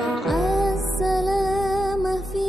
مع السلامة في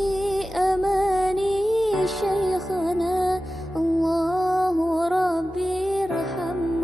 أماني شيخنا. الله ربي ارحم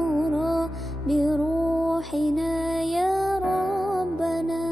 بروحنا يا ربنا.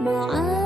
مع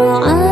ربنا مع السلامة